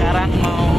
sekarang mau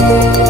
Música